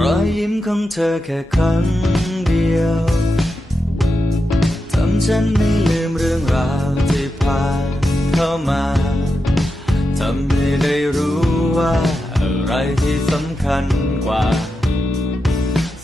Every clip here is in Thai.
รอยยิ้มของเธอแค่ครั้งเดียว ทำฉันไม่ลืมเรื่องราวที่ผ่านเข้ามา ทำให้ได้รู้ว่าอะไรที่สำคัญกว่า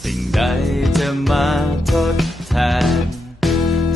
สิ่งใดจะมาทดแทน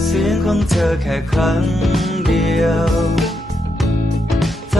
เสียงของเธอแค่ครั้งเดียว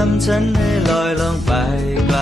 ำฉันให้ลอยลงไปไกล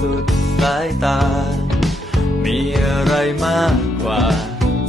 สุดสายตา มีอะไรมากกว่า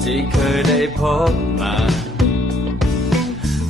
ที่เคยได้พบมา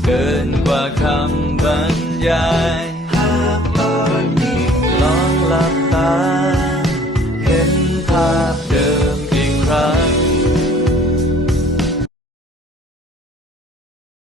เกินกว่าคำบรรยายภาพตอนนี้ลองหลับตา เห็นภาพเดิมอีกครั้ง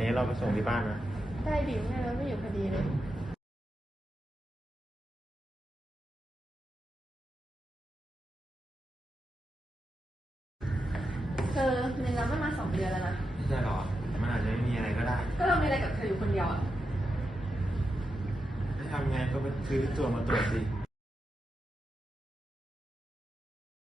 นี้เราไปส่งที่บ้านนะ ได้ดิแม่เราไม่อยู่พอดีเลย เธอในเราไม่มาสองเดือนแล้วนะ ไม่ใช่หรอมันอาจจะไม่มีอะไรก็ได้ ก็เรามีอะไรกับเธออยู่คนเดียวอะจะทำไงก็ไปซื้อตัวมาตรวจสิ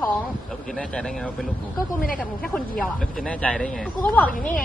ท้อง แล้วกูจะแน่ใจได้ไงว่าเป็นลูกกูก็กูมีอะไรกับมึงแค่คนเดียวอะแล้วกูจะแน่ใจได้ไงกูก็บอกอยู่นี่ไง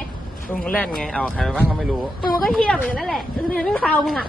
มึงเล่นไงเอาใครไปบ้างก็ไม่รู้มึงมันก็เที่ยวเหมือนกันนั่นแหละเออเนี่ยไม่ฟาวมึงอะ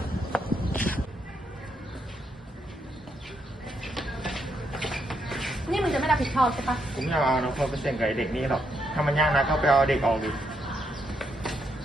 นี่มึงจะไม่รับผิดชอบใช่ปะกูไม่อยากเอาน้องคนไปเสี่ยงกับไอ้เด็กนี่หรอกถ้ามันยากนะก็ไปเอาเด็กออกดิ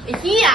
ไอ้เหี้ย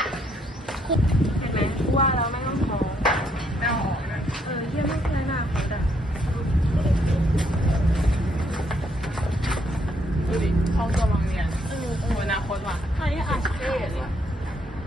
เห็นไหมกูว่าเราไม่ต้องท้องไม่เอาออกนะเออเที่ยไม่เคยหน้าเขาแต่ ดูดิท้องตัวมังเนี่ยเออโอ้อนาคตว่ะใครอะเท่เลย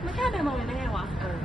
ไม่กล้าเดินมองเลยได้ไงวะเออ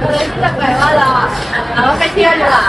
เออจากไปว่าเราอะเราไปเที่ยวดีกว่า